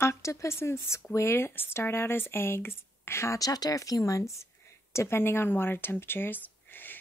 Octopus and squid start out as eggs, hatch after a few months, depending on water temperatures,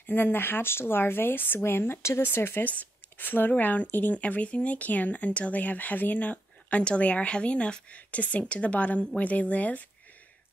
and then the hatched larvae swim to the surface, float around eating everything they can until they have heavy enough until they are heavy enough to sink to the bottom where they live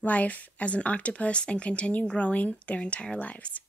life as an octopus and continue growing their entire lives.